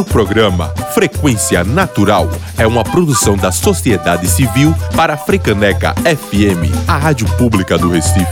O programa Frequência Natural é uma produção da sociedade civil para a Frecaneca FM, a rádio pública do Recife.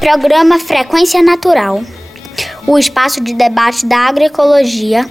Programa Frequência Natural, o espaço de debate da agroecologia,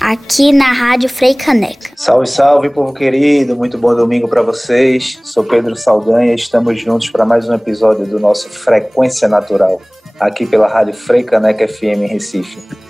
aqui na Rádio Freicaneca. Salve, salve, povo querido, muito bom domingo para vocês. Sou Pedro Saldanha e estamos juntos para mais um episódio do nosso Frequência Natural, aqui pela Rádio Freicaneca FM em Recife.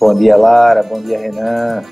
Bom dia, Lara. Bom dia, Renan.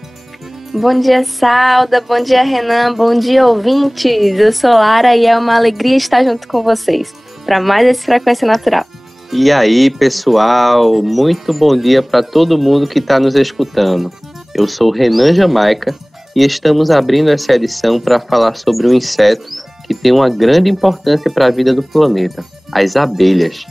Bom dia, Salda. Bom dia, Renan. Bom dia, ouvintes. Eu sou Lara e é uma alegria estar junto com vocês para mais esse Frequência Natural. E aí, pessoal, muito bom dia para todo mundo que está nos escutando. Eu sou Renan Jamaica e estamos abrindo essa edição para falar sobre um inseto que tem uma grande importância para a vida do planeta: as abelhas.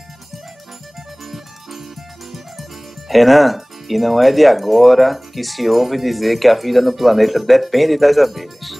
Renan, e não é de agora que se ouve dizer que a vida no planeta depende das abelhas.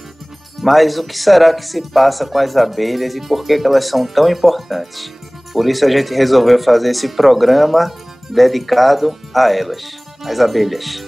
Mas o que será que se passa com as abelhas e por que, que elas são tão importantes? Por isso a gente resolveu fazer esse programa dedicado a elas, as abelhas.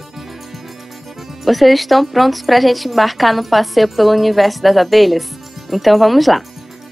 Vocês estão prontos para a gente embarcar no passeio pelo universo das abelhas? Então vamos lá.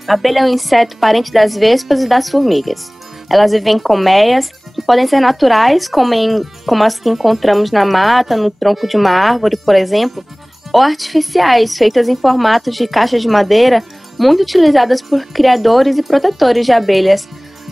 A abelha é um inseto parente das vespas e das formigas. Elas vivem em colmeias que podem ser naturais, como, em, como as que encontramos na mata, no tronco de uma árvore, por exemplo, ou artificiais, feitas em formatos de caixas de madeira, muito utilizadas por criadores e protetores de abelhas.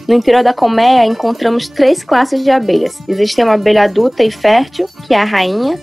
No interior da colmeia encontramos três classes de abelhas. Existe uma abelha adulta e fértil, que é a rainha,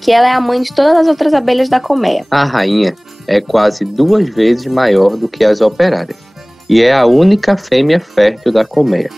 que ela é a mãe de todas as outras abelhas da colmeia. A rainha é quase duas vezes maior do que as operárias e é a única fêmea fértil da colmeia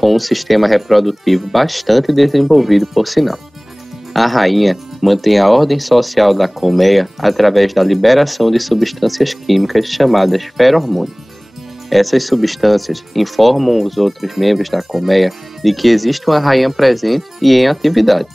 com um sistema reprodutivo bastante desenvolvido, por sinal. A rainha mantém a ordem social da colmeia através da liberação de substâncias químicas chamadas feromônios. Essas substâncias informam os outros membros da colmeia de que existe uma rainha presente e em atividade,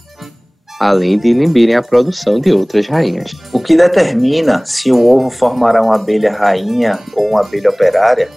além de inibirem a produção de outras rainhas. O que determina se o ovo formará uma abelha rainha ou uma abelha operária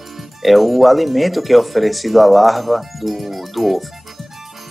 é o alimento que é oferecido à larva do, do ovo.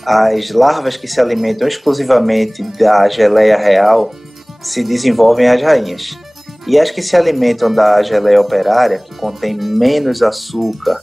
As larvas que se alimentam exclusivamente da geleia real se desenvolvem as rainhas. E as que se alimentam da geleia operária, que contém menos açúcar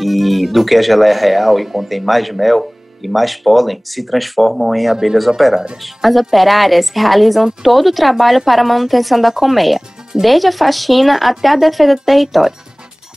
e do que a geleia real e contém mais mel e mais pólen, se transformam em abelhas operárias. As operárias realizam todo o trabalho para a manutenção da colmeia, desde a faxina até a defesa do território.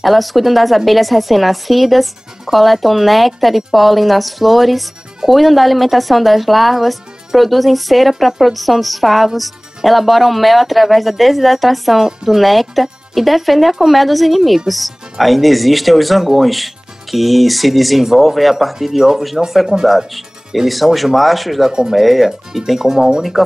Elas cuidam das abelhas recém-nascidas, coletam néctar e pólen nas flores, cuidam da alimentação das larvas, produzem cera para a produção dos favos, elaboram mel através da desidratação do néctar e defendem a colmeia dos inimigos. Ainda existem os zangões, que se desenvolvem a partir de ovos não fecundados. Eles são os machos da colmeia e têm como única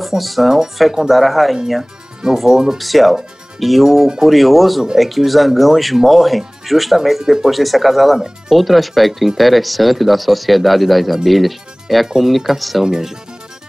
função fecundar a rainha no voo nupcial. E o curioso é que os zangões morrem justamente depois desse acasalamento. Outro aspecto interessante da sociedade das abelhas é a comunicação, minha gente.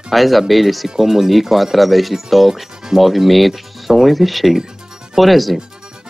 As abelhas se comunicam através de toques, movimentos, sons e cheiros. Por exemplo,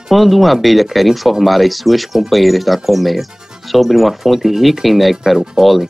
quando uma abelha quer informar as suas companheiras da colmeia sobre uma fonte rica em néctar ou pólen,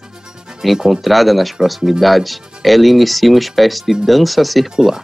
encontrada nas proximidades, ela inicia uma espécie de dança circular.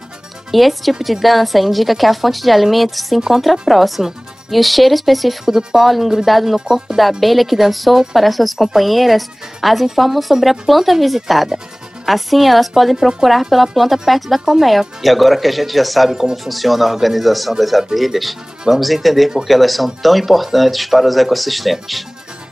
E esse tipo de dança indica que a fonte de alimentos se encontra próximo, e o cheiro específico do pólen grudado no corpo da abelha que dançou para suas companheiras as informam sobre a planta visitada. Assim, elas podem procurar pela planta perto da colmeia. E agora que a gente já sabe como funciona a organização das abelhas, vamos entender por que elas são tão importantes para os ecossistemas.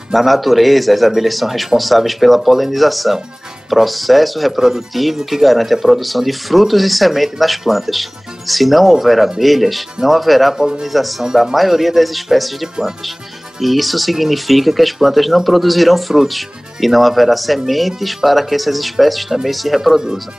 Na natureza, as abelhas são responsáveis pela polinização, processo reprodutivo que garante a produção de frutos e sementes nas plantas. Se não houver abelhas, não haverá polinização da maioria das espécies de plantas. E isso significa que as plantas não produzirão frutos e não haverá sementes para que essas espécies também se reproduzam.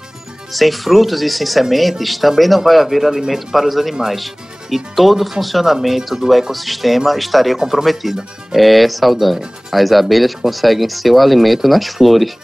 Sem frutos e sem sementes, também não vai haver alimento para os animais e todo o funcionamento do ecossistema estaria comprometido. É, Saldanha. As abelhas conseguem seu alimento nas flores,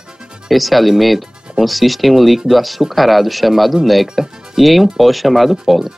esse alimento consiste em um líquido açucarado chamado néctar e em um pó chamado pólen.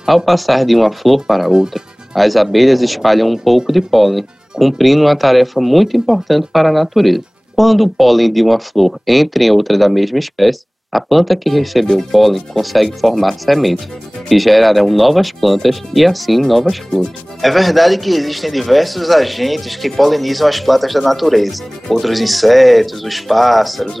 Ao passar de uma flor para outra, as abelhas espalham um pouco de pólen, cumprindo uma tarefa muito importante para a natureza. Quando o pólen de uma flor entra em outra da mesma espécie, A planta que recebeu o pólen consegue formar sementes, que gerarão novas plantas e assim novas flores. É verdade que existem diversos agentes que polinizam as plantas da natureza, outros insetos, os pássaros,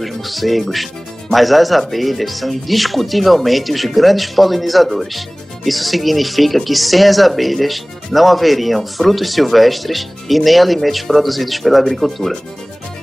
os morcegos, mas as abelhas são indiscutivelmente os grandes polinizadores. Isso significa que sem as abelhas não haveriam frutos silvestres e nem alimentos produzidos pela agricultura.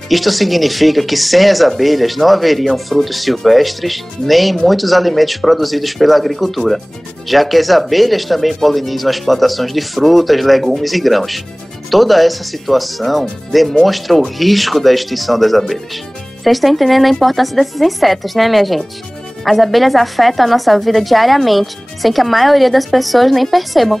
Isto significa que sem as abelhas não haveriam frutos silvestres nem muitos alimentos produzidos pela agricultura, já que as abelhas também polinizam as plantações de frutas, legumes e grãos. Toda essa situação demonstra o risco da extinção das abelhas. Vocês estão entendendo a importância desses insetos, né, minha gente? As abelhas afetam a nossa vida diariamente, sem que a maioria das pessoas nem percebam.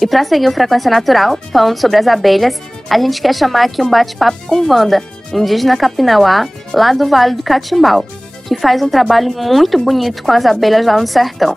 E para seguir o Frequência Natural, falando sobre as abelhas, a gente quer chamar aqui um bate-papo com Wanda, indígena capinauá, lá do Vale do Catimbau, que faz um trabalho muito bonito com as abelhas lá no sertão.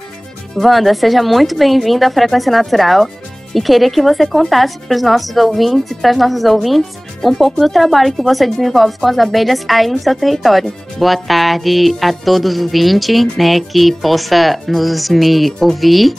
Wanda, seja muito bem-vinda à Frequência Natural e queria que você contasse para os nossos ouvintes e para as nossas ouvintes um pouco do trabalho que você desenvolve com as abelhas aí no seu território. Boa tarde a todos os ouvintes, né, que possa nos me ouvir.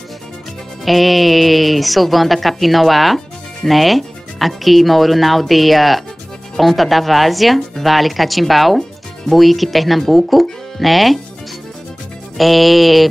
É, sou Wanda Capinoá, né? Aqui moro na aldeia Ponta da Várzea, Vale Catimbau, Buíque, Pernambuco, né? É,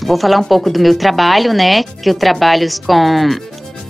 vou falar um pouco do meu trabalho, né? Que eu trabalho com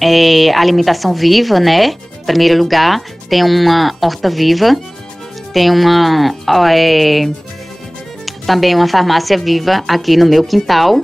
é, alimentação viva, né? Em primeiro lugar, tem uma horta viva, tem uma é, também uma farmácia viva aqui no meu quintal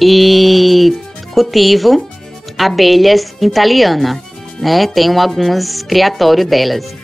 e cultivo abelhas italiana, né? Tenho alguns criatórios delas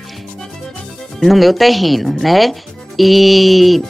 no meu terreno, né? E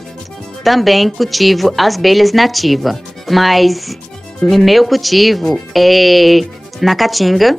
também cultivo as abelhas nativas, mas meu cultivo é na caatinga,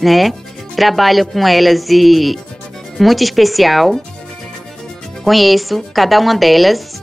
né? trabalho com elas e muito especial. Conheço cada uma delas.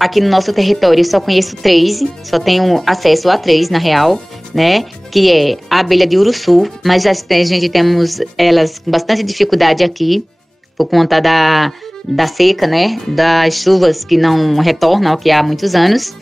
Aqui no nosso território só conheço três, só tenho acesso a três na real, né? Que é a abelha de Uruçu, mas a gente temos elas com bastante dificuldade aqui por conta da, da seca, né? Das chuvas que não retornam que há muitos anos.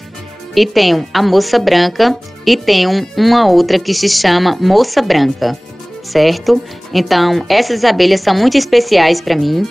E tenho a moça branca e tenho uma outra que se chama moça branca certo? Então, essas abelhas são muito especiais para mim.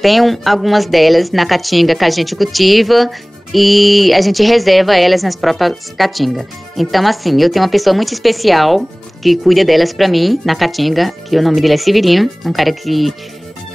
Tenho algumas delas na caatinga que a gente cultiva e a gente reserva elas nas próprias caatingas. Então, assim, eu tenho uma pessoa muito especial que cuida delas para mim na caatinga, que o nome dele é Severino, um cara que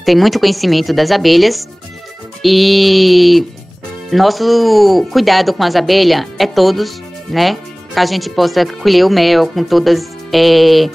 tem muito conhecimento das abelhas. E nosso cuidado com as abelhas é todos, né? Que a gente possa colher o mel com todas é,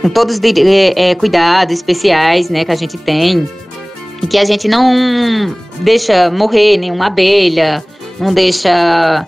com todos os é, é, cuidados especiais, né, que a gente tem, e que a gente não deixa morrer nenhuma abelha, não deixa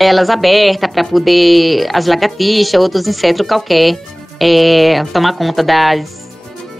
elas abertas para poder as lagartixas, outros insetos qualquer é, tomar conta das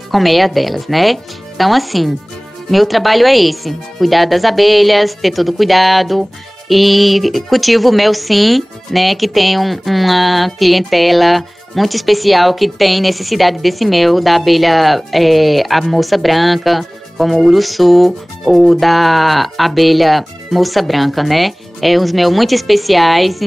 colmeias delas, né? Então, assim, meu trabalho é esse: cuidar das abelhas, ter todo cuidado e cultivo mel sim, né? Que tem um, uma clientela muito especial que tem necessidade desse mel da abelha é, a moça branca, como o uruçu, ou da abelha moça branca, né? É uns mel muito especiais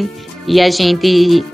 e a gente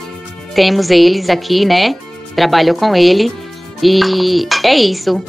temos eles aqui, né? Trabalho com ele e é isso.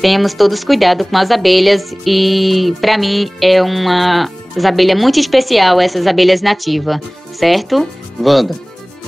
Temos todos cuidado com as abelhas e para mim é uma abelha muito especial essas abelhas nativas, certo? Wanda,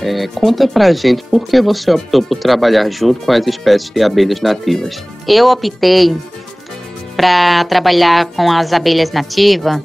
é, conta pra gente por que você optou por trabalhar junto com as espécies de abelhas nativas. Eu optei para trabalhar com as abelhas nativas.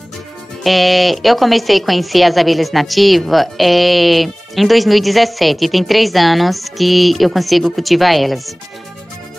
É, eu comecei a conhecer as abelhas nativas é, em 2017 e tem três anos que eu consigo cultivar elas.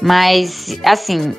Mas, assim,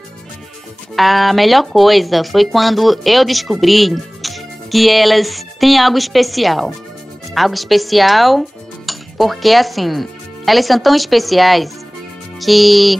a melhor coisa foi quando eu descobri que elas têm algo especial. Algo especial porque assim, elas são tão especiais que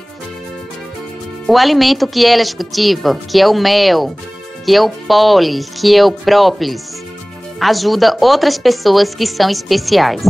o alimento que elas cultivam, que é o mel, que é o pólen, que é o própolis, ajuda outras pessoas que são especiais,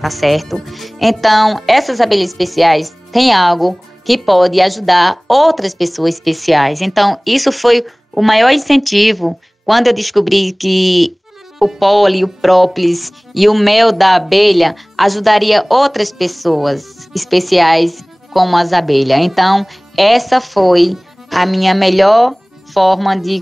tá certo? Então, essas abelhas especiais têm algo que pode ajudar outras pessoas especiais. Então, isso foi o maior incentivo, quando eu descobri que o pólen, o própolis e o mel da abelha ajudaria outras pessoas especiais como as abelhas. Então, essa foi a minha melhor forma de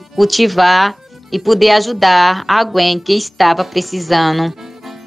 cultivar e poder ajudar alguém que estava precisando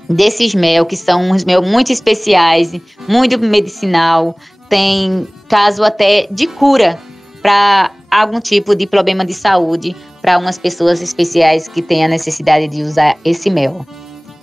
desses mel, que são uns mel muito especiais, muito medicinal, tem caso até de cura para algum tipo de problema de saúde para umas pessoas especiais que têm a necessidade de usar esse mel,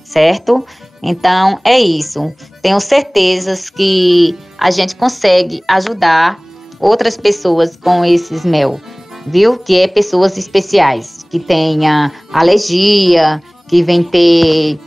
certo? Então é isso. Tenho certezas que a gente consegue ajudar outras pessoas com esses mel, viu? Que é pessoas especiais que tenha alergia, que vem ter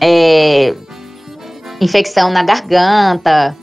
é, infecção na garganta,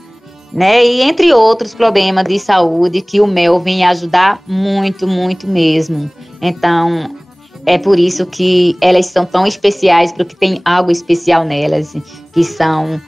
né? E entre outros problemas de saúde que o mel vem ajudar muito, muito mesmo. Então, é por isso que elas são tão especiais, porque tem algo especial nelas, que são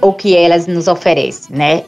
o que elas nos oferecem, né?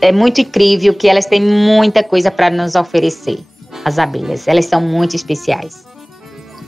É muito incrível que elas têm muita coisa para nos oferecer, as abelhas. Elas são muito especiais.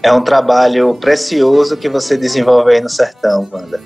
É um trabalho precioso que você desenvolve aí no sertão, Wanda.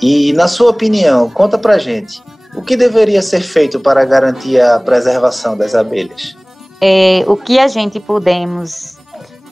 E, na sua opinião, conta pra gente, o que deveria ser feito para garantir a preservação das abelhas? É, o que a gente podemos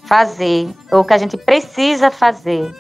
fazer, ou o que a gente precisa fazer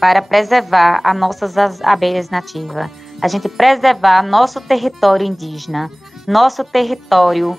para preservar as nossas abelhas nativas? A gente preservar nosso território indígena, nosso território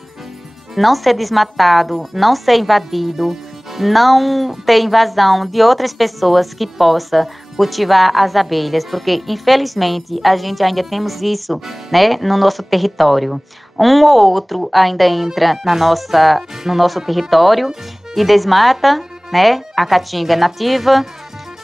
não ser desmatado, não ser invadido, não ter invasão de outras pessoas que possa cultivar as abelhas, porque infelizmente a gente ainda temos isso, né, no nosso território. Um ou outro ainda entra na nossa, no nosso território e desmata, né, a caatinga nativa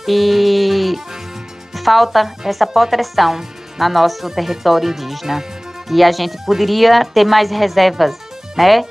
e falta essa proteção no nosso território indígena. E a gente poderia ter mais reservas, né,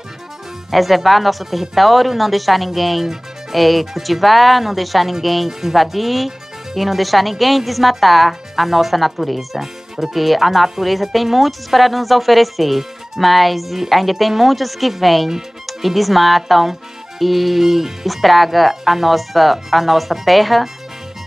reservar nosso território, não deixar ninguém é, cultivar, não deixar ninguém invadir e não deixar ninguém desmatar a nossa natureza. Porque a natureza tem muitos para nos oferecer, mas ainda tem muitos que vêm e desmatam e estraga a nossa, a nossa terra,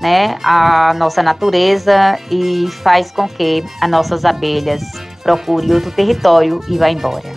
né, a nossa natureza e faz com que as nossas abelhas procurem outro território e vá embora.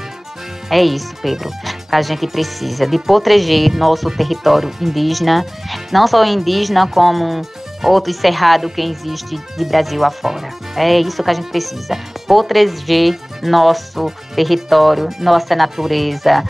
É isso, Pedro a gente precisa de proteger nosso território indígena, não só indígena, como outro cerrado que existe de Brasil afora. É isso que a gente precisa. Proteger nosso território, nossa natureza,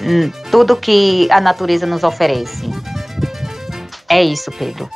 hum, tudo que a natureza nos oferece. É isso, Pedro.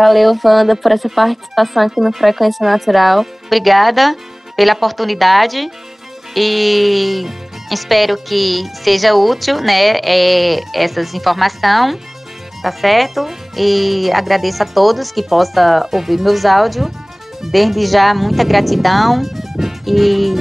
Valeu, Wanda, por essa participação aqui no Frequência Natural. Obrigada pela oportunidade e Espero que seja útil, né, é, essas informações, tá certo? E agradeço a todos que possam ouvir meus áudios. Desde já, muita gratidão e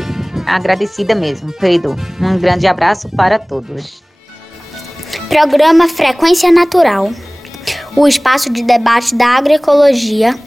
agradecida mesmo, Pedro. Um grande abraço para todos. Programa Frequência Natural o espaço de debate da agroecologia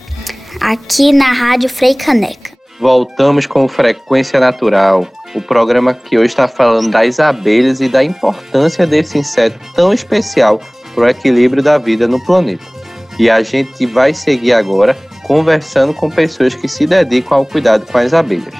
aqui na Rádio Frei Caneca. Voltamos com Frequência Natural o programa que hoje está falando das abelhas e da importância desse inseto tão especial para o equilíbrio da vida no planeta. E a gente vai seguir agora conversando com pessoas que se dedicam ao cuidado com as abelhas.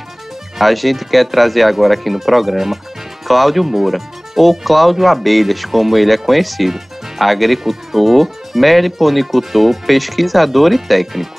A gente quer trazer agora aqui no programa Cláudio Moura, ou Cláudio Abelhas, como ele é conhecido, agricultor, meliponicultor, pesquisador e técnico.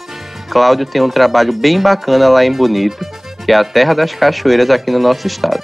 Cláudio tem um trabalho bem bacana lá em Bonito que é a terra das cachoeiras aqui no nosso estado.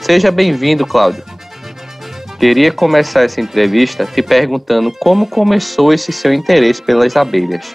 Seja bem-vindo, Cláudio. Queria começar essa entrevista te perguntando como começou esse seu interesse pelas abelhas.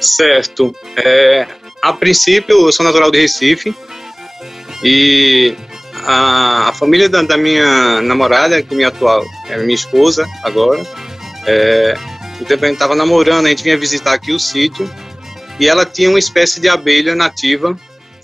Certo. É, a princípio, eu sou natural de Recife e a, a família da, da, minha namorada, que é minha atual, é minha esposa agora, é, o tempo a gente estava namorando, a gente vinha visitar aqui o sítio e ela tinha uma espécie de abelha nativa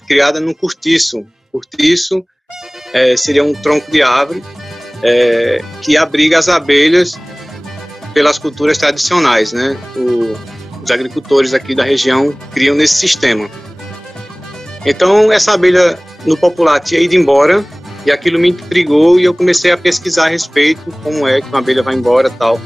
criada num cortiço. Cortiço é, seria um tronco de árvore é, que abriga as abelhas pelas culturas tradicionais, né? O, os agricultores aqui da região criam nesse sistema. Então, essa abelha no popular tinha ido embora E aquilo me intrigou e eu comecei a pesquisar a respeito, como é que uma abelha vai embora tal.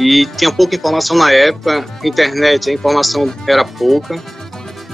E tinha pouca informação na época, internet, a informação era pouca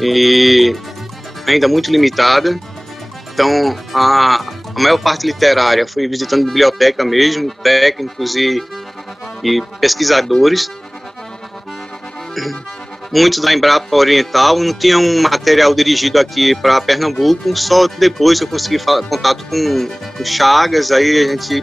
e ainda muito limitada. Então, a, a maior parte literária foi visitando biblioteca mesmo, técnicos e, e pesquisadores muitos da Embrapa Oriental, não tinha um material dirigido aqui para Pernambuco, só depois eu consegui contato com o Chagas, aí a gente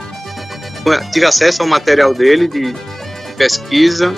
tive acesso ao material dele de, de pesquisa,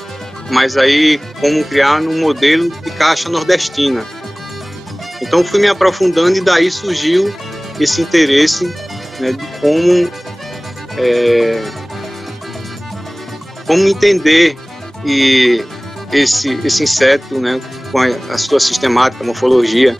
mas aí como criar um modelo de caixa nordestina. Então fui me aprofundando e daí surgiu esse interesse né, de como é, como entender e esse, esse inseto, né, com a, a sua sistemática, a morfologia,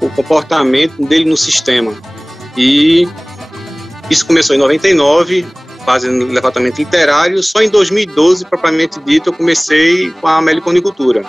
o comportamento dele no sistema. E isso começou em 99, fazendo levantamento literário. Só em 2012, propriamente dito, eu comecei com a meliponicultura.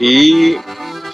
E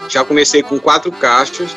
já comecei com quatro caixas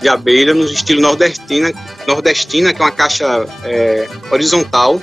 de abelha no estilo nordestina, nordestina que é uma caixa é, horizontal.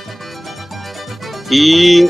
E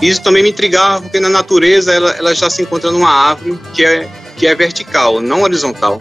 isso também me intrigava, porque na natureza ela, ela já se encontra numa árvore que é, que é vertical, não horizontal.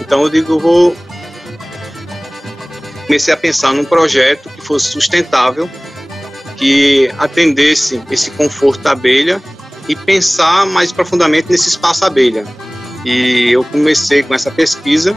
Então eu digo, vou. Comecei a pensar num projeto que fosse sustentável, que atendesse esse conforto da abelha e pensar mais profundamente nesse espaço abelha. E eu comecei com essa pesquisa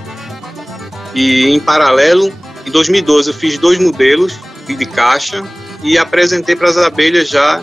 e em paralelo, em 2012 eu fiz dois modelos de caixa e apresentei para as abelhas já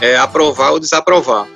é, aprovar ou desaprovar.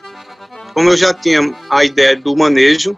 Como eu já tinha a ideia do manejo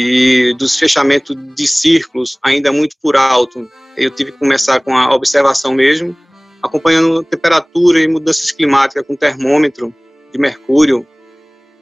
e dos fechamentos de círculos ainda muito por alto, eu tive que começar com a observação mesmo, acompanhando temperatura e mudanças climáticas com termômetro de mercúrio,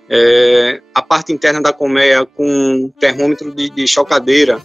é, a parte interna da colmeia com termômetro de, de chocadeira,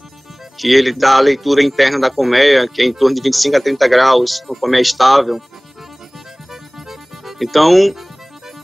que ele dá a leitura interna da colmeia, que é em torno de 25 a 30 graus, uma colmeia estável. Então,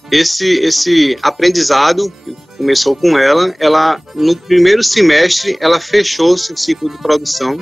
esse, esse aprendizado começou com ela, ela no primeiro semestre ela fechou seu ciclo de produção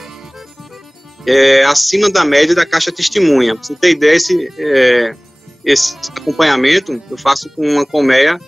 é, acima da média da caixa testemunha. Para você ter ideia, esse, é, esse acompanhamento eu faço com uma colmeia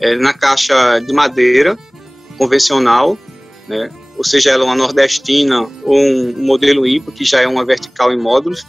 é, na caixa de madeira convencional, né? ou seja, ela é uma nordestina ou um modelo IPA, que já é uma vertical em módulos,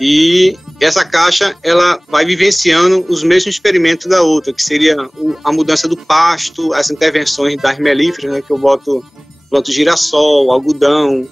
e essa caixa ela vai vivenciando os mesmos experimentos da outra, que seria a mudança do pasto, as intervenções das melíferas, né, que eu boto planto girassol, algodão,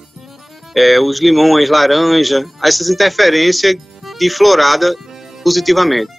é, os limões, laranja, essas interferências de florada positivamente.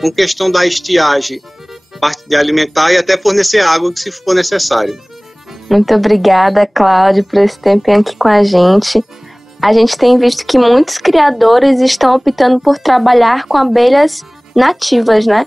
Com questão da estiagem, parte de alimentar e até fornecer água se for necessário. Muito obrigada, Cláudio, por esse tempo aqui com a gente a gente tem visto que muitos criadores estão optando por trabalhar com abelhas nativas, né?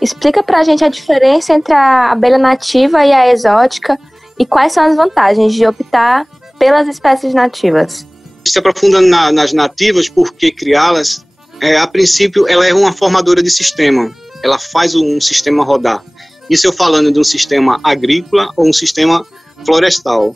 Explica pra gente a diferença entre a abelha nativa e a exótica e quais são as vantagens de optar pelas espécies nativas. Se aprofundando na, nas nativas, por que criá-las? É, a princípio, ela é uma formadora de sistema. Ela faz um sistema rodar. Isso eu falando de um sistema agrícola ou um sistema florestal.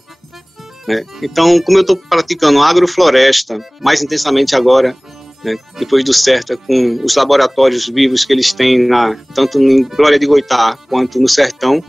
Né? Então, como eu estou praticando agrofloresta mais intensamente agora, né, depois do CERTA, com os laboratórios vivos que eles têm na, tanto em Glória de Goitá quanto no Sertão,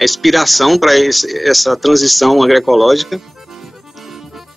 é inspiração para essa transição agroecológica.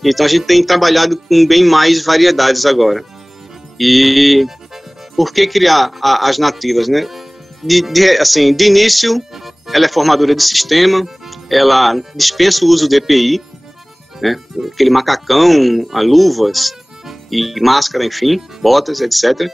Então, a gente tem trabalhado com bem mais variedades agora. E por que criar a, as nativas? Né? De, de, assim, de início, ela é formadora de sistema, ela dispensa o uso do EPI, né? Aquele macacão, a luvas e máscara, enfim, botas, etc.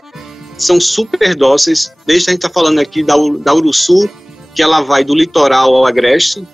São super dóceis, desde a gente está falando aqui da, da Uruçu, que ela vai do litoral ao agreste,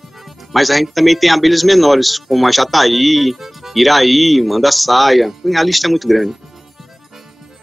mas a gente também tem abelhas menores, como a Jataí, Iraí, Mandaçaia, a lista é muito grande.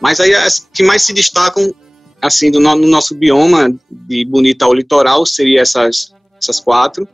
Mas aí as que mais se destacam, assim, do, no, no nosso bioma, de bonita ao litoral, seria essas, essas quatro,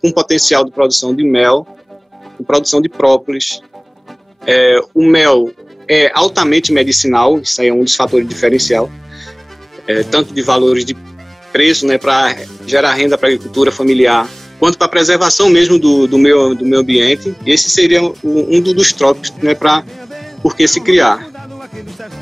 com potencial de produção de mel, com produção de própolis. É, o mel é altamente medicinal, isso aí é um dos fatores diferencial, é, tanto de valores de preço né, para gerar renda para a agricultura familiar, quanto para a preservação mesmo do, do, meu, do meio ambiente. Esse seria um dos tópicos né, para por que se criar.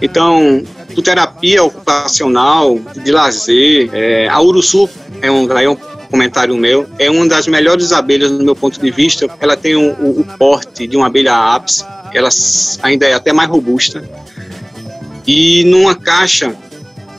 Então, terapia ocupacional, de lazer, é, a Uruçu é um, é um comentário meu, é uma das melhores abelhas do meu ponto de vista. Ela tem o, o, o porte de uma abelha apis, ela ainda é até mais robusta. E numa caixa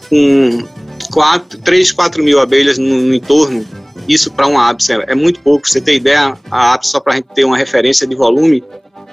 com 4, 3, 4 mil abelhas no, no entorno, isso para um apis é, é, muito pouco. você ter ideia, a apis, só para a gente ter uma referência de volume,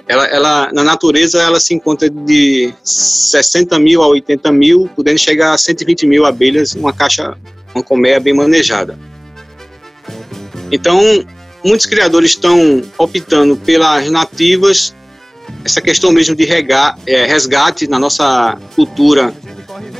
ela, ela, na natureza ela se encontra de 60 mil a 80 mil, podendo chegar a 120 mil abelhas, uma caixa, uma colmeia bem manejada. Então, muitos criadores estão optando pelas nativas, essa questão mesmo de regar, é, resgate na nossa cultura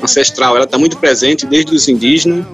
ancestral, ela está muito presente desde os indígenas,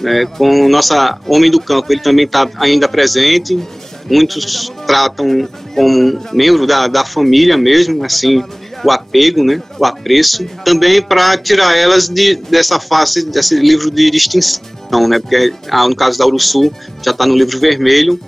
né, com o nosso homem do campo, ele também está ainda presente, muitos tratam como membro da, da família mesmo, assim, o apego, né, o apreço, também para tirar elas de, dessa face, desse livro de distinção né? Porque ah, no caso da Uruçu já está no livro vermelho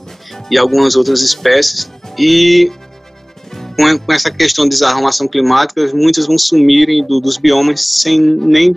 e algumas outras espécies. E com, com essa questão de desarrumação climática, muitas vão sumirem do, dos biomas sem nem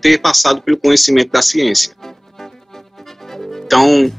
ter passado pelo conhecimento da ciência. Então,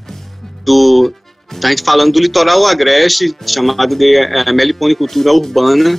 do, tá a gente falando do litoral agreste, chamado de é, meliponicultura urbana,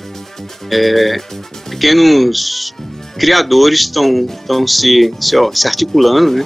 é, pequenos criadores estão se, se, se articulando, né?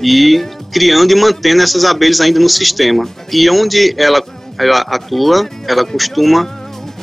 e criando e mantendo essas abelhas ainda no sistema. E onde ela, ela atua, ela costuma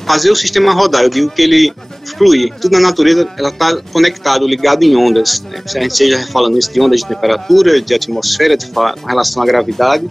fazer o sistema rodar. Eu digo que ele fluir. Tudo na natureza ela está conectado, ligado em ondas. Né? Se a gente seja falando isso de ondas de temperatura, de atmosfera, de com relação à gravidade.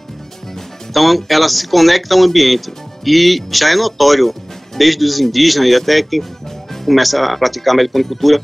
Então ela se conecta ao ambiente e já é notório desde os indígenas e até quem começa a praticar a meliponicultura,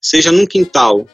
seja num quintal,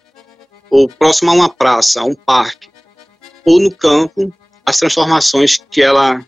ou próximo a uma praça, a um parque, ou no campo, as transformações que ela,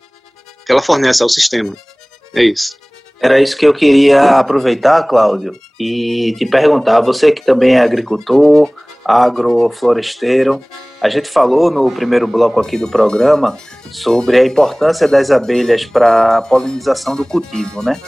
que ela fornece ao sistema. É isso. Era isso que eu queria aproveitar, Cláudio, e te perguntar, você que também é agricultor, agrofloresteiro, a gente falou no primeiro bloco aqui do programa sobre a importância das abelhas para a polinização do cultivo, né?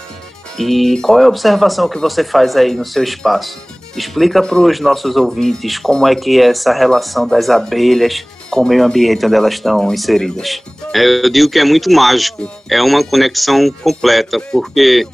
E qual é a observação que você faz aí no seu espaço? Explica para os nossos ouvintes como é que é essa relação das abelhas com o meio ambiente onde elas estão inseridas. É, eu digo que é muito mágico, é uma conexão completa, porque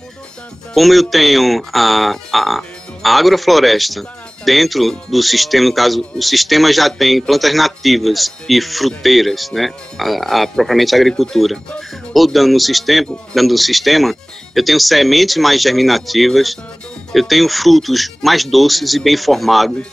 como eu tenho a, a, a agrofloresta dentro do sistema, no caso, o sistema já tem plantas nativas e fruteiras, né, a, a propriamente a agricultura, ou dando no sistema, dando no sistema, eu tenho sementes mais germinativas, eu tenho frutos mais doces e bem formados.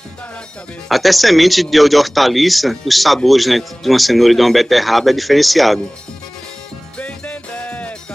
Até semente de, de hortaliça, os sabores né, de uma cenoura e de uma beterraba é diferenciado.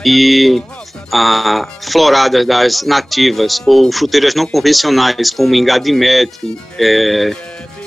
E a florada das nativas ou fruteiras não convencionais, como engadimetro, é,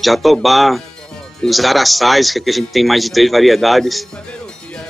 jatobá, os araçais, que aqui a gente tem mais de três variedades,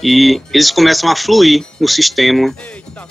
e eles começam a fluir no sistema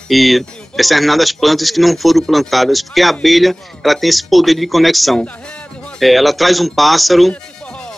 e determinadas plantas que não foram plantadas, porque a abelha ela tem esse poder de conexão. É, ela traz um pássaro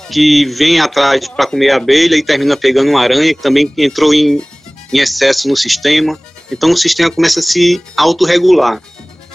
que vem atrás para comer a abelha e termina pegando uma aranha que também entrou em, em excesso no sistema. Então o sistema começa a se autorregular,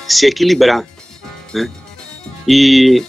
se equilibrar. Né? E,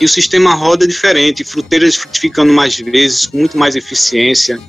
e o sistema roda diferente, fruteiras frutificando mais vezes, com muito mais eficiência,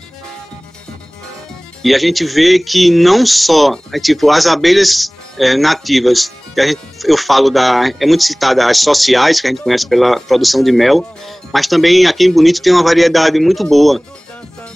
e a gente vê que não só, é, tipo, as abelhas é, nativas, que a gente, eu falo da, é muito citada as sociais, que a gente conhece pela produção de mel, mas também aqui em Bonito tem uma variedade muito boa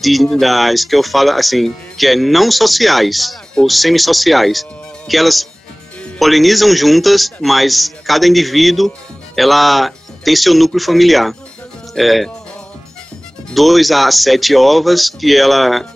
de, das que eu falo assim, que é não sociais ou semissociais, que elas polinizam juntas, mas cada indivíduo ela tem seu núcleo familiar. É, dois a sete ovas que ela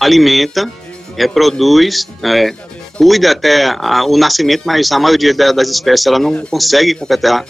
alimenta, reproduz, é, cuida até a, o nascimento, mas a maioria das espécies ela não consegue completar,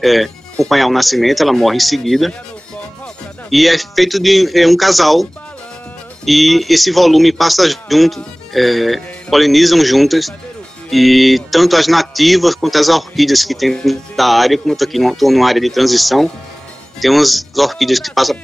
é, acompanhar o nascimento, ela morre em seguida. E é feito de é, um casal. E esse volume passa junto, é, polinizam juntas. E tanto as nativas quanto as orquídeas que tem da área, como eu estou aqui estou numa área de transição, tem umas orquídeas que passam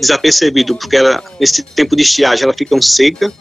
desapercebido, porque ela, nesse tempo de estiagem ela fica um seca,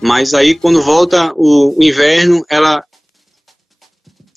mas aí quando volta o, o inverno, ela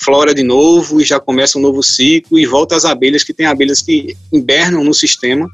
flora de novo e já começa um novo ciclo e volta às abelhas, que tem abelhas que invernam no sistema.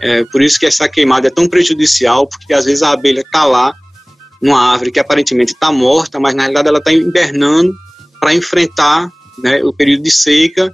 É, por isso que essa queimada é tão prejudicial, porque às vezes a abelha está lá numa árvore que aparentemente está morta, mas na realidade ela está invernando para enfrentar né, o período de seca,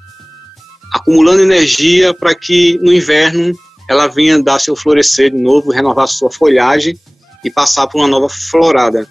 acumulando energia para que no inverno ela venha dar seu florescer de novo, renovar sua folhagem e passar por uma nova florada.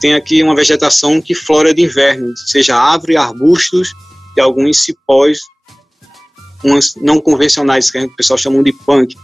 Tem aqui uma vegetação que flora de inverno, seja árvore, arbustos e alguns cipós, não convencionais, que o pessoal chama de punk.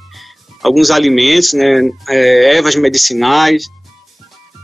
Alguns alimentos, né, é, ervas medicinais,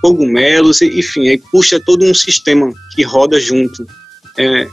cogumelos, enfim, aí puxa todo um sistema que roda junto. É,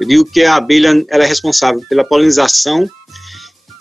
eu digo que a abelha ela é responsável pela polinização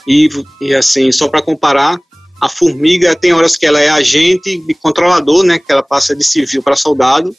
e, e assim, só para comparar, a formiga tem horas que ela é agente de controlador, né, que ela passa de civil para soldado,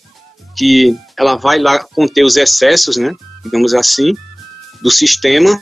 que ela vai lá conter os excessos, né, digamos assim, do sistema,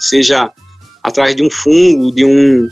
seja atrás de um fungo, de um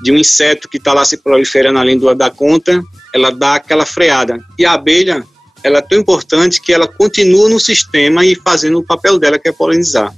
de um inseto que está lá se proliferando além do da conta, ela dá aquela freada. E a abelha, ela é tão importante que ela continua no sistema e fazendo o papel dela, que é polinizar.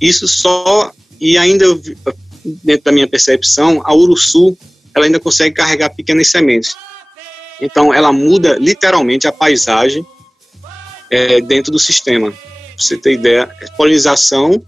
Isso só, e ainda dentro da minha percepção, a uruçu, ela ainda consegue carregar pequenas sementes. Então, ela muda literalmente a paisagem é, dentro do sistema. Pra você ter ideia, é polinização,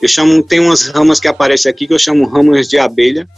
eu chamo, tem umas ramas que aparecem aqui que eu chamo ramas de abelha,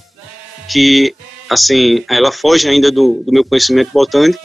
que, assim, ela foge ainda do, do meu conhecimento botânico,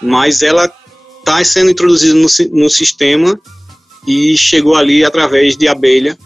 mas ela está sendo introduzida no, no sistema e chegou ali através de abelha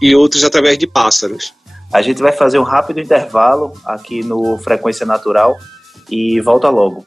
e outros através de pássaros. A gente vai fazer um rápido intervalo aqui no Frequência Natural e volta logo.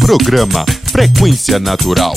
Programa Frequência Natural.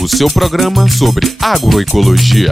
O seu programa sobre agroecologia.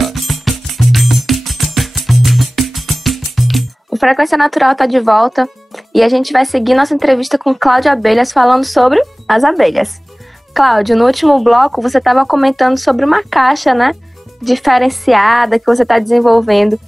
O Frequência Natural está de volta e a gente vai seguir nossa entrevista com Cláudia Abelhas falando sobre as abelhas. Cláudio, no último bloco você estava comentando sobre uma caixa, né? Diferenciada que você está desenvolvendo.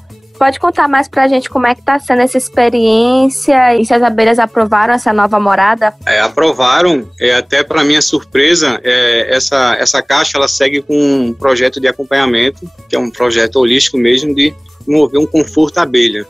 Pode contar mais para a gente como é que está sendo essa experiência e se as abelhas aprovaram essa nova morada? É, aprovaram, é, até para minha surpresa, é, essa, essa caixa ela segue com um projeto de acompanhamento, que é um projeto holístico mesmo de promover um conforto à abelha.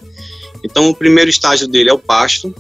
Então, o primeiro estágio dele é o pasto,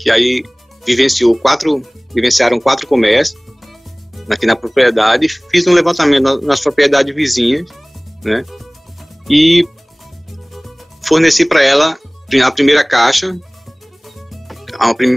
que aí vivenciou quatro, vivenciaram quatro comércios aqui na propriedade, fiz um levantamento nas propriedades vizinhas né? E forneci para ela a primeira caixa.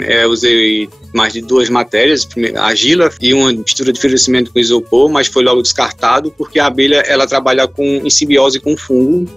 É, usei mais de duas matérias, a argila e uma mistura de oferecimento com isopor, mas foi logo descartado porque a abelha ela trabalha com em simbiose com fungo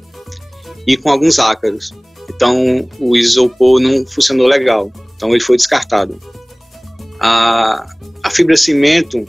e com alguns ácaros. Então o isopor não funcionou legal, então ele foi descartado. A, a fibra cimento,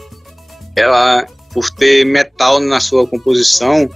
ela por ter metal na sua composição,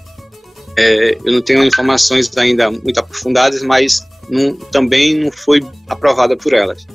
é, eu não tenho informações ainda muito aprofundadas, mas não, também não foi aprovada por elas.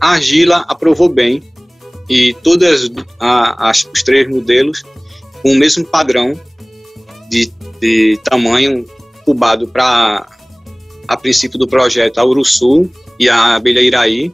A argila aprovou bem e todas a, as, os três modelos com o mesmo padrão de, de tamanho cubado para a princípio do projeto a Uruçu e a abelha Iraí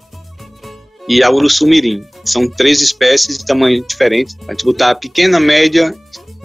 e a Uruçu Mirim. São três espécies de tamanho diferente. A gente botar pequena, média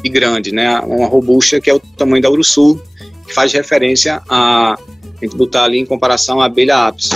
e grande, né? Uma robusta que é o tamanho da uruçu, que faz referência a, a gente botar ali em comparação à abelha ápice.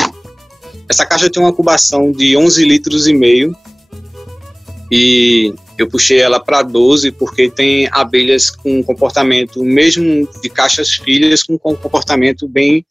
Essa caixa tem uma cubação de 11 litros e meio e eu puxei ela para 12 porque tem abelhas com comportamento, mesmo de caixas filhas, com comportamento bem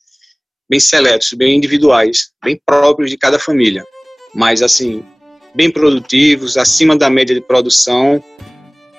bem seletos, bem individuais, bem próprios de cada família, mas assim, bem produtivos, acima da média de produção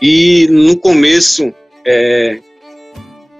e no começo, é,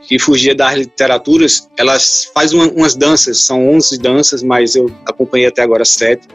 que fugia das literaturas, elas fazem uma, umas danças, são 11 danças, mas eu acompanhei até agora sete.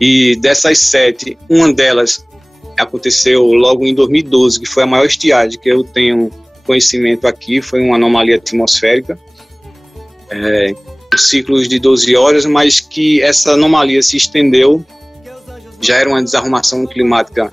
E dessas sete, uma delas aconteceu logo em 2012, que foi a maior estiagem que eu tenho conhecimento aqui, foi uma anomalia atmosférica, é, ciclos de 12 horas, mas que essa anomalia se estendeu, já era uma desarrumação climática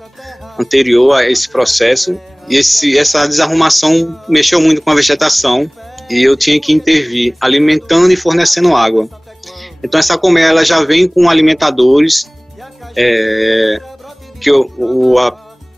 anterior a esse processo. E esse, essa desarrumação mexeu muito com a vegetação e eu tinha que intervir alimentando e fornecendo água. Então essa colmeia ela já vem com alimentadores é, que o, o, o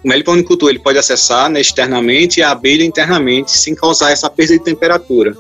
meliponicultor ele pode acessar né, externamente e a abelha internamente sem causar essa perda de temperatura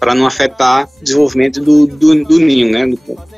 para não afetar o desenvolvimento do, do, do ninho, né?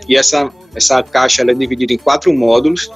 E essa essa caixa ela é dividida em quatro módulos: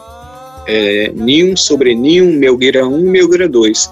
é, ninho, melgueira 1 e melgueira 2.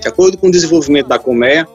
De acordo com o desenvolvimento da colmeia,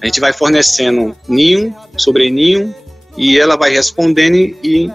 a gente vai fornecendo ninho, sobreninho, e ela vai respondendo e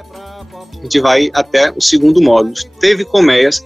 a gente vai até o segundo módulo. Teve colmeias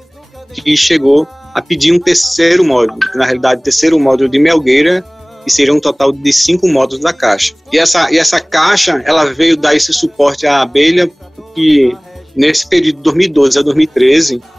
que chegou a pedir um terceiro módulo, na realidade, terceiro módulo de melgueira, e seria um total de cinco módulos da caixa. E essa, e essa caixa, ela veio dar esse suporte à abelha, que nesse período de 2012 a 2013, quando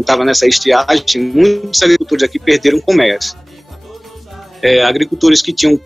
estava nessa estiagem, muitos agricultores aqui perderam colmeias. É, agricultores que tinham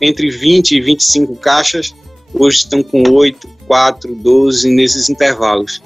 entre 20 e 25 caixas, hoje estão com 8, 4, 12 nesses intervalos.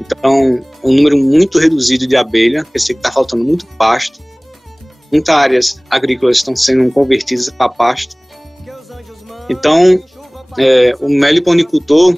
Então, é um número muito reduzido de abelha, quer dizer que está faltando muito pasto. Muitas áreas agrícolas estão sendo convertidas para pasto. Então, é, o meliponicultor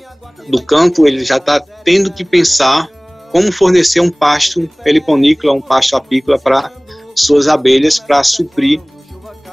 do campo ele já está tendo que pensar como fornecer um pasto peliponícola, um pasto apícola para suas abelhas para suprir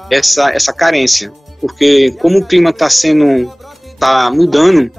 essa, essa carência. Porque como o clima está sendo tá mudando,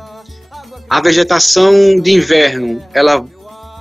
a vegetação de inverno ela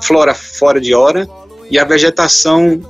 flora fora de hora e a vegetação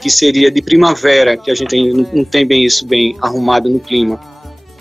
que seria de primavera, que a gente não tem bem isso bem arrumado no clima,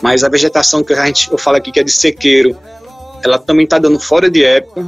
mas a vegetação que a gente eu falo aqui que é de sequeiro, ela também está dando fora de época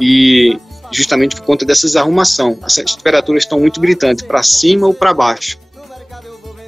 e justamente por conta dessas arrumação, as temperaturas estão muito gritantes para cima ou para baixo.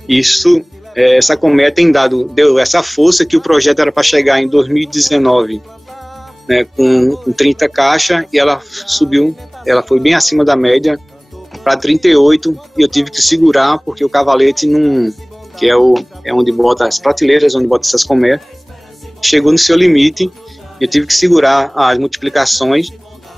Isso é, essa colmeia tem dado, deu essa força que o projeto era para chegar em 2019, né, com, com 30 caixas, e ela subiu, ela foi bem acima da média, para 38, e eu tive que segurar, porque o cavalete não, que é, o, é onde bota as prateleiras, onde bota essas colmeias, chegou no seu limite, eu tive que segurar as multiplicações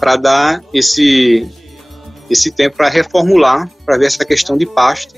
para dar esse, esse tempo para reformular, para ver essa questão de pasto,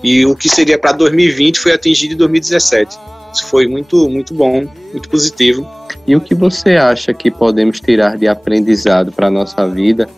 e o que seria para 2020 foi atingido em 2017. Isso foi muito, muito bom, muito positivo. E o que você acha que podemos tirar de aprendizado para a nossa vida,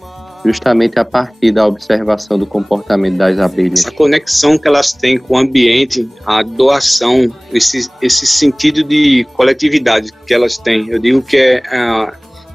justamente a partir da observação do comportamento das abelhas? A conexão que elas têm com o ambiente, a doação, esse, esse sentido de coletividade que elas têm. Eu digo que é, é,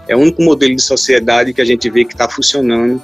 é o único modelo de sociedade que a gente vê que está funcionando,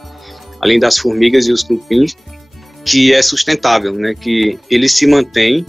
além das formigas e os cupins, que é sustentável, né? Que ele se mantém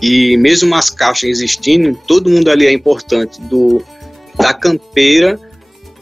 e mesmo as caixas existindo, todo mundo ali é importante, do da campeira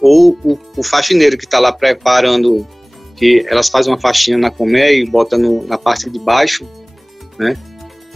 ou o, o faxineiro que está lá preparando, que elas fazem uma faxina na colmeia e bota no, na parte de baixo, né?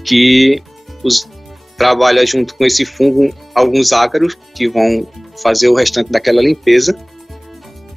Que os, trabalha junto com esse fungo alguns ácaros que vão fazer o restante daquela limpeza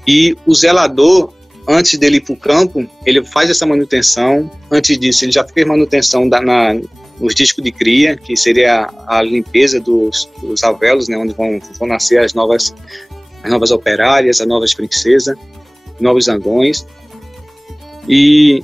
e o zelador antes dele ir para o campo, ele faz essa manutenção. Antes disso, ele já fez manutenção da, na, nos discos de cria, que seria a, a limpeza dos, dos alvéolos, né, onde vão, vão nascer as novas, as novas operárias, as novas princesas, novos zangões. E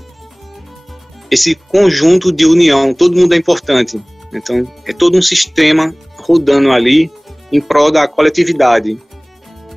esse conjunto de união, todo mundo é importante. Então, é todo um sistema rodando ali em prol da coletividade.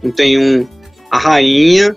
Não tem um, a rainha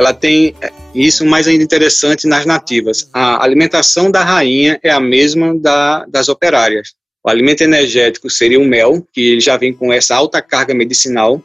ela tem isso mais ainda interessante nas nativas. A alimentação da rainha é a mesma da, das operárias. O alimento energético seria o mel, que já vem com essa alta carga medicinal,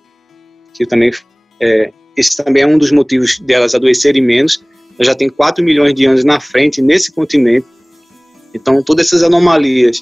que também é, esse também é um dos motivos delas adoecerem menos. Ela já tem 4 milhões de anos na frente nesse continente. Então, todas essas anomalias,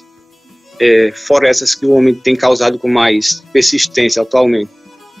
é, fora essas que o homem tem causado com mais persistência atualmente,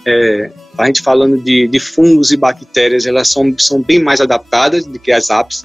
é, a gente falando de, de, fungos e bactérias, elas são, são bem mais adaptadas do que as apis,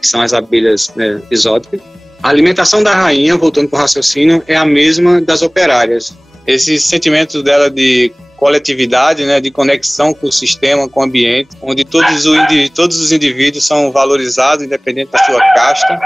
que são as abelhas né, exóticas. A alimentação da rainha, voltando para o raciocínio, é a mesma das operárias. Esse sentimento dela de coletividade, né, de conexão com o sistema, com o ambiente, onde todos, o, todos os indivíduos são valorizados, independente da sua casta,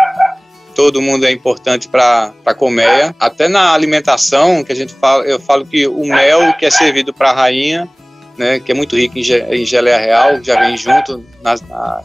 todo mundo é importante para a colmeia. Até na alimentação, que a gente fala, eu falo que o mel que é servido para a rainha, né, que é muito rico em, ge, em geleia real, já vem junto nas na,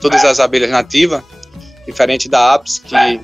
todas as abelhas nativas, diferente da apis, que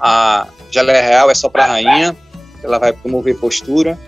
a, geleia real é só para a rainha, ela vai promover postura.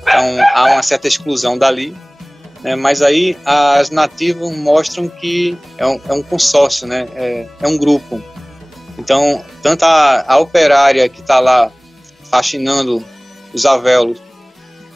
Então há uma certa exclusão dali. Né? Mas aí as nativas mostram que é um, é um consórcio, né? É, é, um grupo. Então, tanto a, a operária que está lá faxinando os avelos,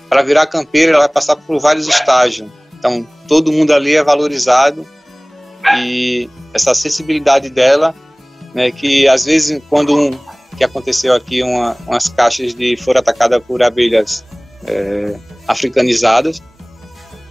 para virar campeira, ela vai passar por vários estágios. Então, todo mundo ali é valorizado e essa acessibilidade dela, né, que às vezes quando um, que aconteceu aqui uma, umas caixas de foram atacadas por abelhas é, africanizadas,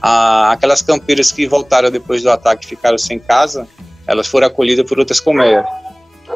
a, aquelas campeiras que voltaram depois do ataque ficaram sem casa, elas foram acolhidas por outras colmeias,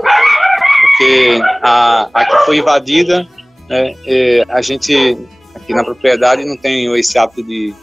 porque a, a que foi invadida, né, é, a gente aqui na propriedade não tem esse hábito de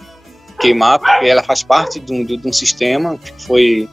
queimar, porque ela faz parte de um, de um sistema que foi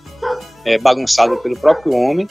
é, bagunçado pelo próprio homem.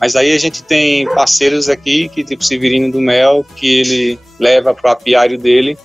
Mas aí a gente tem parceiros aqui, que tipo Severino do Mel, que ele leva para o apiário dele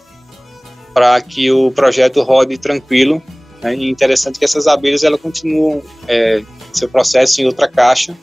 para que o projeto rode tranquilo. Né? E interessante que essas abelhas ela continuam é, seu processo em outra caixa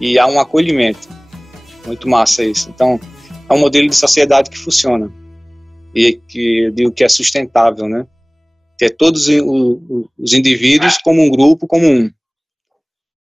e há um acolhimento. Muito massa isso. Então, é um modelo de sociedade que funciona e que eu digo que é sustentável, né? Ter todos os indivíduos como um grupo, como um.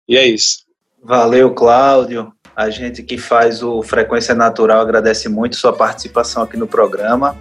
E é isso. Valeu, Cláudio. A gente que faz o Frequência Natural agradece muito sua participação aqui no programa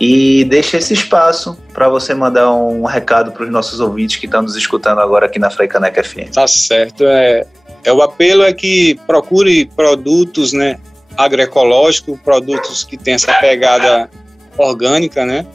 e deixa esse espaço para você mandar um recado para os nossos ouvintes que estão nos escutando agora aqui na Freicaneca FM. Tá certo. É, é o apelo é que procure produtos, né, agroecológicos, produtos que têm essa pegada orgânica, né?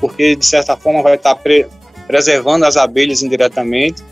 Porque de certa forma vai estar pre preservando as abelhas indiretamente.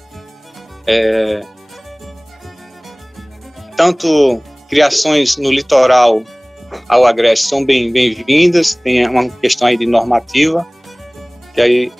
É, tanto criações no litoral ao agreste são bem bem-vindas. Tem uma questão aí de normativa, que aí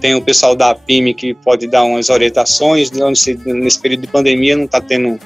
tem o pessoal da APIME que pode dar umas orientações. Nesse período de pandemia não está tendo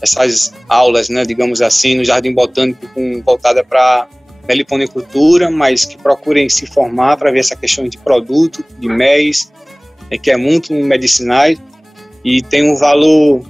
essas aulas, né, digamos assim, no Jardim Botânico com, voltada para meliponicultura, mas que procurem se formar para ver essa questão de produto, de MES, é, que é muito medicinais e tem um valor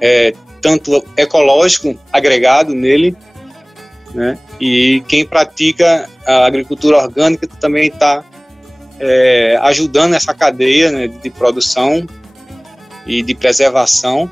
é, tanto ecológico agregado nele, né? E quem pratica a agricultura orgânica também está é, ajudando essa cadeia né, de produção e de preservação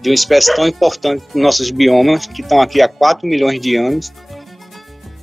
de uma espécie tão importante para nossos biomas, que estão aqui há 4 milhões de anos,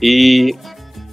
e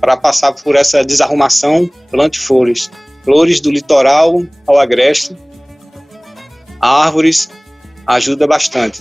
para passar por essa desarrumação, plante flores. Flores do litoral ao agreste, árvores, ajuda bastante.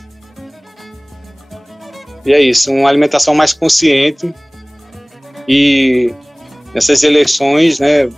E é isso, uma alimentação mais consciente e nessas eleições, né,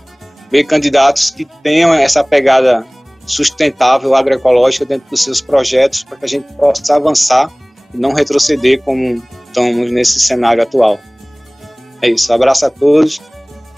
ver candidatos que tenham essa pegada sustentável agroecológica dentro dos seus projetos para que a gente possa avançar e não retroceder como estamos nesse cenário atual. É isso, abraço a todos.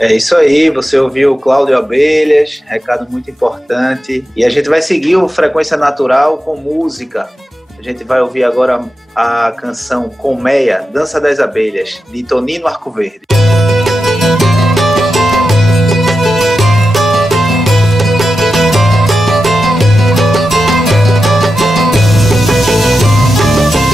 É isso aí, você ouviu o Cláudio Abelhas, recado muito importante. E a gente vai seguir o Frequência Natural com música. A gente vai ouvir agora a canção Colmeia, Dança das Abelhas, de Tonino Arcoverde.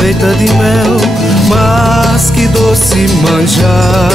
Feita de mel, mas que doce manjar.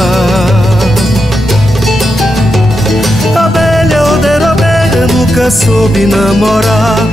Abelha, odeira, abelha, nunca soube namorar.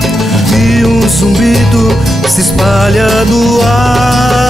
E um zumbido se espalha no ar.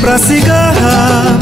Pra cigarra,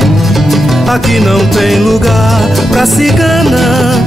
aqui não tem lugar. Pra cigana,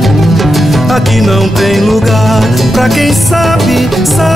Aqui não tem lugar pra quem sabe, sabe,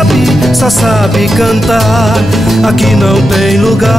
só sabe cantar. Aqui não tem lugar.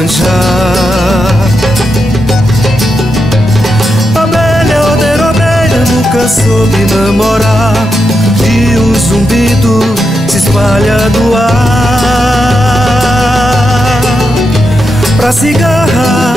Manjar. Abelha, odeira, abelha, nunca soube namorar e o zumbido se espalha no ar. Pra cigarra,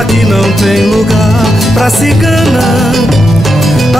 aqui não tem lugar. Pra cigana,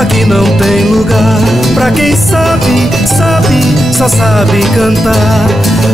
aqui não tem lugar. Pra quem sabe, sabe, só sabe cantar.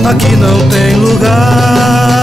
Aqui não tem lugar.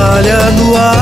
Se espalha no ar.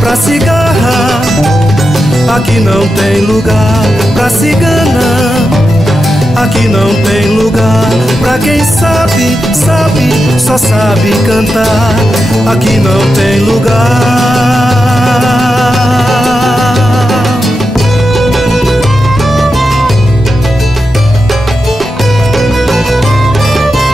Pra cigarra, aqui não tem lugar. Pra cigana Aqui não tem lugar pra quem sabe, sabe, só sabe cantar. Aqui não tem lugar.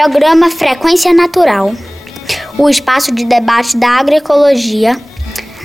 Programa Frequência Natural, o espaço de debate da agroecologia,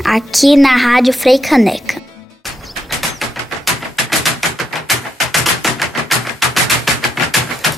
aqui na Rádio Frei Caneca.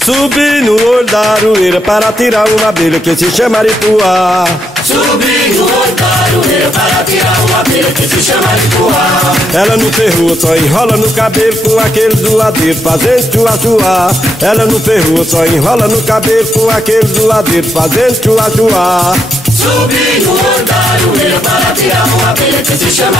Subi no olho da aroeira para tirar uma abelha que se chama Aripuá. Subi no olho da aroeira para tirar uma abelha que se chama Aripuá. Ela no ferro só enrola no cabelo com aquele zoadeiro fazendo chua-chua. Ela no ferro só enrola no cabelo com aquele zoadeiro fazendo chua-chua. Subi no olho da aroeira para tirar uma abelha que se chama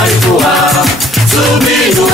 Aripuá. Subi no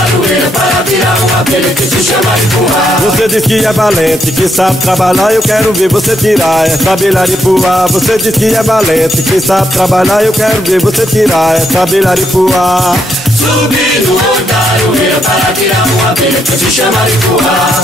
aroeira para tirar uma abelha que se chama Aripuá. Você diz que é valente, que sabe trabalhar, eu quero ver você tirar essa abelha Aripuá. Você diz que é valente, que sabe trabalhar, eu quero ver você tirar essa abelha Aripuá. Subi no olho da aroeira para tirar uma abelha que se chama Aripuá.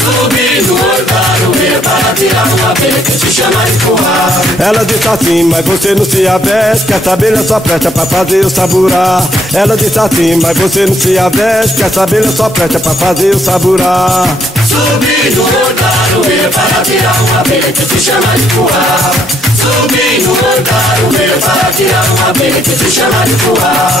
Subi no da aroeira para tirar uma abelha que se chama Aripuá. Ela disse assim, mas você não se aveste, que essa abelha só presta pra fazer o saburá. Ela disse assim, mas você não se aveste, que essa abelha só presta pra fazer o saburá. Subi no olho da aroeira para tirar uma abelha que se chama Aripuá. Subi no olho da aroeira para tirar uma abelha que se chama Aripuá.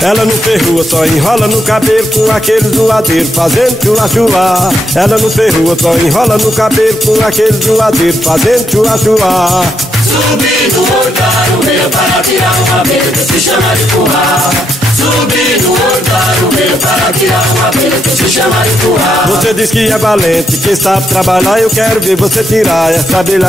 Ela no ferrua só enrola no cabelo com aquele zoadeiro fazendo chua-chua. Ela no ferrua só enrola no cabelo com aquele zoadeiro fazendo chua-chua. Subi no olho da aroeira para tirar uma abelha que se chama Aripuá. Subi no da aroeira para tirar uma abelha que se chama Aripuá. Você diz que é valente, que sabe trabalhar, eu quero ver você tirar essa abelha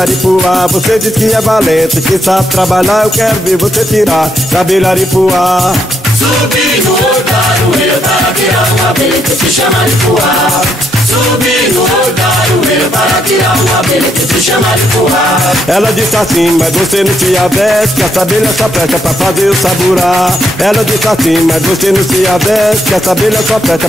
Aripuá. Você diz que é valente, que sabe trabalhar, eu quero ver você tirar essa abelha Aripuá. Subi no da aroeira para tirar uma abelha que se chama Aripuá. Subi no aroeira para tirar uma abelha que se chama Aripuá. Ela disse assim, mas você não se aveste, que essa abelha só presta pra fazer o saburá. Ela disse assim, mas você não se aveste, que essa abelha só presta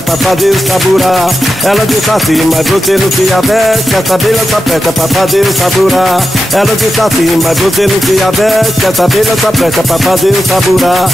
pra fazer o saburá. Ela disse assim, mas você não se aveste, que essa abelha só presta pra fazer o saburá. Ela disse assim, mas você não se aveste, que essa abelha só presta pra fazer o saburá.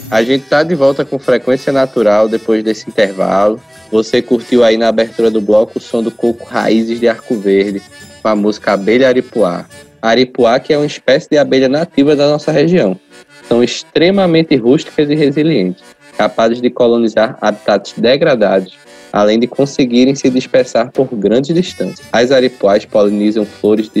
A gente tá de volta com frequência natural depois desse intervalo. Você curtiu aí na abertura do bloco o som do coco Raízes de Arco Verde, com a música Abelha Aripuá. Aripuá que é uma espécie de abelha nativa da nossa região. São extremamente rústicas e resilientes, capazes de colonizar habitats degradados, além de conseguirem se dispersar por grandes distâncias. As aripuás polinizam flores de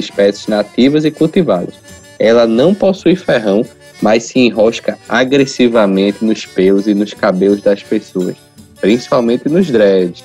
espécies nativas e cultivadas. Ela não possui ferrão, mas se enrosca agressivamente nos pelos e nos cabelos das pessoas, principalmente nos dreads.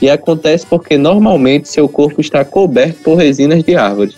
E acontece porque normalmente seu corpo está coberto por resinas de árvores.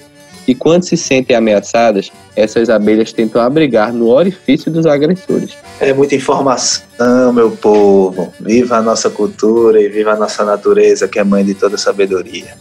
E quando se sentem ameaçadas, essas abelhas tentam abrigar no orifício dos agressores. É muita informação, meu povo. Viva a nossa cultura e viva a nossa natureza, que é mãe de toda sabedoria.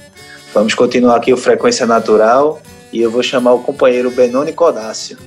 Vamos continuar aqui o Frequência Natural e eu vou chamar o companheiro Benoni Codácio.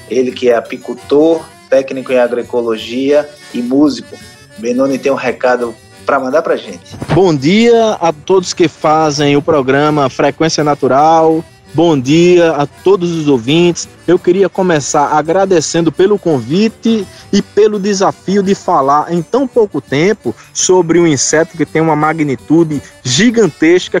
Ele que é apicultor, técnico em agroecologia e músico. Benoni tem um recado para mandar para gente. Bom dia a todos que fazem o programa Frequência Natural. Bom dia a todos os ouvintes. Eu queria começar agradecendo pelo convite e pelo desafio de falar em tão pouco tempo sobre um inseto que tem uma magnitude gigantesca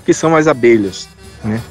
que são as abelhas. Né?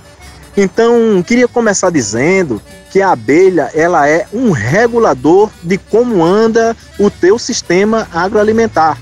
Então, queria começar dizendo que a abelha ela é um regulador de como anda o teu sistema agroalimentar.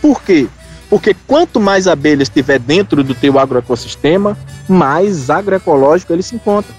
Por quê? Porque quanto mais abelhas tiver dentro do teu agroecossistema, mais agroecológico ele se encontra.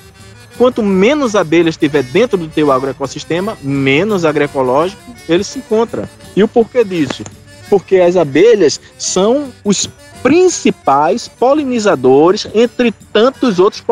Quanto menos abelhas tiver dentro do teu agroecossistema, menos agroecológico ele se encontra. E o porquê disso? Porque as abelhas são os principais polinizadores entre tantos outros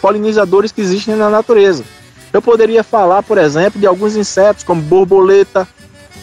polinizadores que existem na natureza. Eu poderia falar, por exemplo, de alguns insetos como borboleta,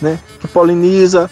né, que poliniza,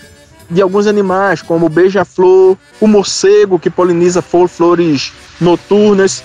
de alguns animais, como o beija-flor, o morcego, que poliniza flores noturnas,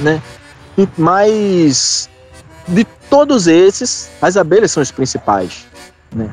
né? Mas de todos esses, as abelhas são os principais, né?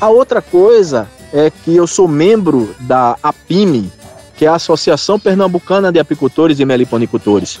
A outra coisa é que eu sou membro da APIME, que é a Associação Pernambucana de Apicultores e Meliponicultores.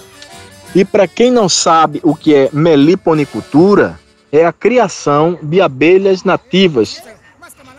E para quem não sabe o que é meliponicultura, é a criação de abelhas nativas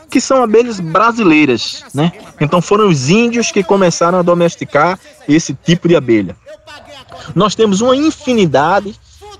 que são abelhas brasileiras, né? Então foram os índios que começaram a domesticar esse tipo de abelha. Nós temos uma infinidade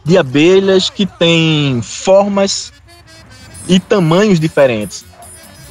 de abelhas que têm formas e tamanhos diferentes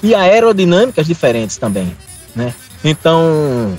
e aerodinâmicas diferentes também, né? Então,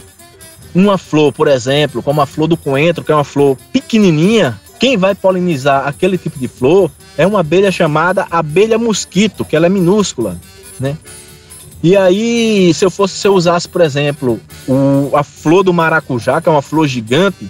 uma flor, por exemplo, como a flor do coentro, que é uma flor pequenininha, quem vai polinizar aquele tipo de flor é uma abelha chamada abelha mosquito, que ela é minúscula né? E aí, se eu fosse, se eu usasse, por exemplo, o, a flor do maracujá, que é uma flor gigante,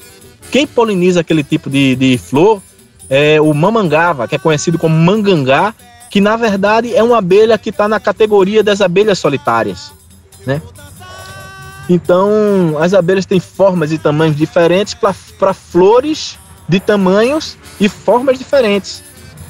quem poliniza aquele tipo de, de flor é o mamangava, que é conhecido como mangangá, que na verdade é uma abelha que está na categoria das abelhas solitárias, né? Então, as abelhas têm formas e tamanhos diferentes para flores de tamanhos e formas diferentes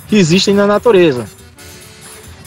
que existem na natureza.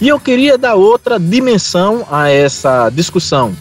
E eu queria dar outra dimensão a essa discussão,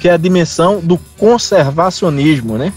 que é a dimensão do conservacionismo, né?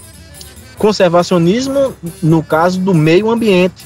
Conservacionismo no caso do meio ambiente.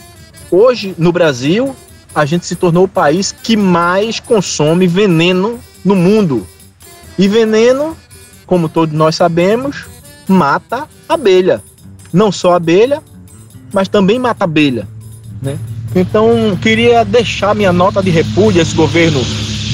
Hoje, no Brasil, a gente se tornou o país que mais consome veneno no mundo. E veneno, como todos nós sabemos, mata abelha. Não só abelha, mas também mata abelha, né? Então, queria deixar minha nota de repúdio a esse governo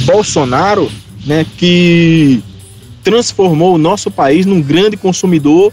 Bolsonaro, né, que transformou o nosso país num grande consumidor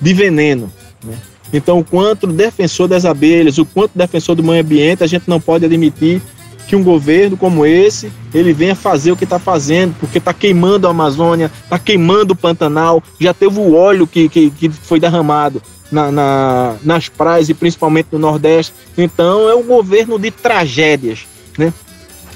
de veneno. Né? Então, quanto defensor das abelhas, o quanto defensor do meio ambiente, a gente não pode admitir que um governo como esse ele venha fazer o que está fazendo, porque está queimando a Amazônia, está queimando o Pantanal, já teve o óleo que, que, que foi derramado na, na, nas praias e principalmente no Nordeste. Então é um governo de tragédias, né?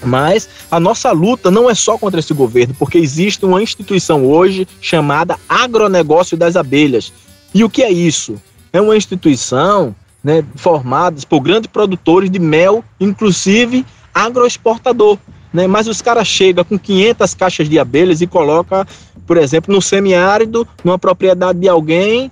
Mas a nossa luta não é só contra esse governo, porque existe uma instituição hoje chamada Agronegócio das Abelhas. E o que é isso? É uma instituição né, formada por grandes produtores de mel, inclusive agroexportador. Né? Mas os caras chegam com 500 caixas de abelhas e colocam, por exemplo, no semiárido, numa propriedade de alguém,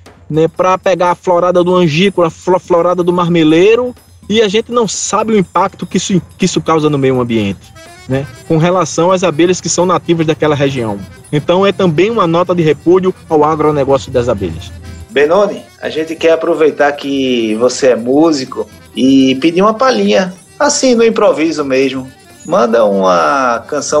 né, para pegar a florada do angícola, a florada do marmeleiro, e a gente não sabe o impacto que isso, que isso causa no meio ambiente, né, com relação às abelhas que são nativas daquela região. Então é também uma nota de repúdio ao agronegócio das abelhas. Benoni, a gente quer aproveitar que você é músico e pedir uma palhinha, assim no improviso mesmo. Manda uma canção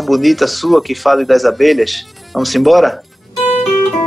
bonita sua que fale das abelhas. Vamos embora? beijando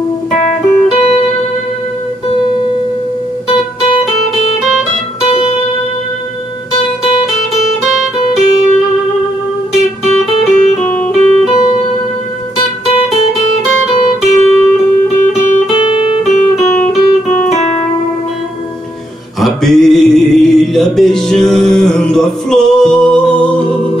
abelha beijando a flor,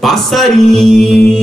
passarinho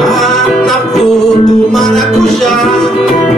maracujá Na flor do maracujá.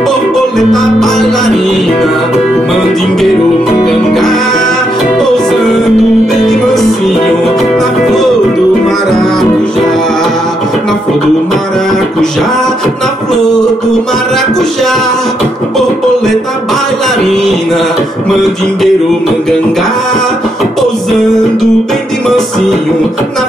Borboleta bailarina Mandingueiro mangangá, Pousando bem mansinho Na flor do maracujá. Na flor do maracujá Na flor do maracujá. Borboleta bailarina Mandingueiro mangangá, Pousando bem de mansinho Na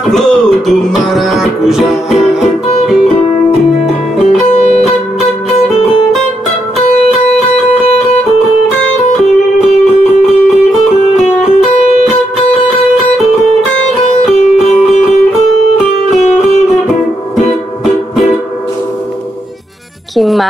flor do maracujá.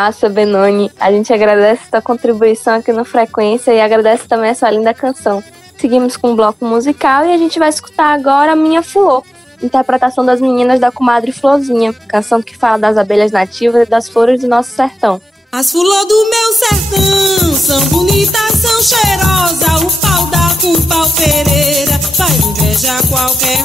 Massa, Benoni. A gente agradece sua contribuição aqui no Frequência e agradece também a sua linda canção. Seguimos com um bloco musical e a gente vai escutar agora a Minha Flor, interpretação das meninas da comadre Florzinha, canção que fala das abelhas nativas e das flores do nosso sertão. As flores do meu sertão são bonitas, são cheirosas. O pau dá com pau pereira, faz inveja qualquer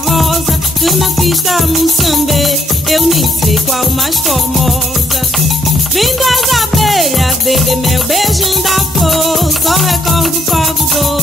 rosa. Cana, pista, muçambê, eu nem sei qual mais formosa. Vindo as abelhas, beber meu beijinho da flor. Só recordo favor.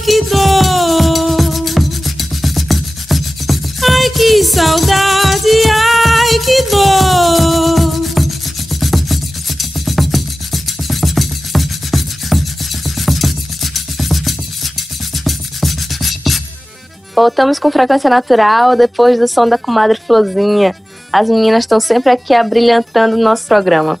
Voltamos com frequência natural depois do som da comadre Flozinha. As meninas estão sempre aqui abrilhantando o nosso programa,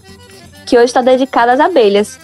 que hoje está dedicado às abelhas,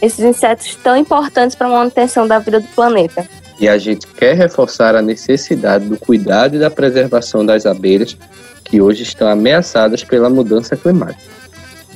esses insetos tão importantes para a manutenção da vida do planeta. E a gente quer reforçar a necessidade do cuidado e da preservação das abelhas que hoje estão ameaçadas pela mudança climática,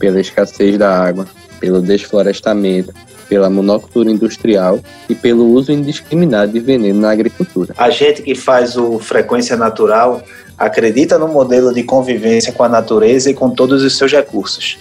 pela escassez da água, pelo desflorestamento, pela monocultura industrial e pelo uso indiscriminado de veneno na agricultura. A gente que faz o Frequência Natural acredita no modelo de convivência com a natureza e com todos os seus recursos.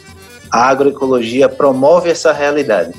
A agroecologia promove essa realidade.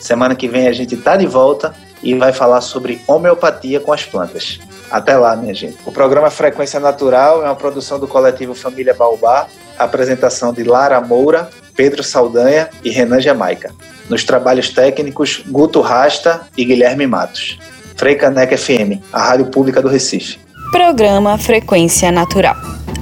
Semana que vem a gente está de volta e vai falar sobre homeopatia com as plantas. Até lá, minha gente. O programa Frequência Natural é uma produção do coletivo Família Baobá, apresentação de Lara Moura, Pedro Saldanha e Renan Jamaica. Nos trabalhos técnicos, Guto Rasta e Guilherme Matos. Freicaneca FM, a rádio pública do Recife. Programa Frequência Natural.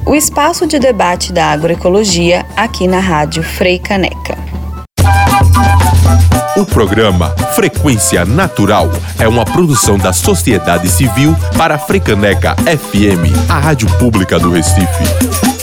O espaço de debate da agroecologia aqui na Rádio Frei Caneca. O programa Frequência Natural é uma produção da sociedade civil para a Frecaneca FM, a rádio pública do Recife.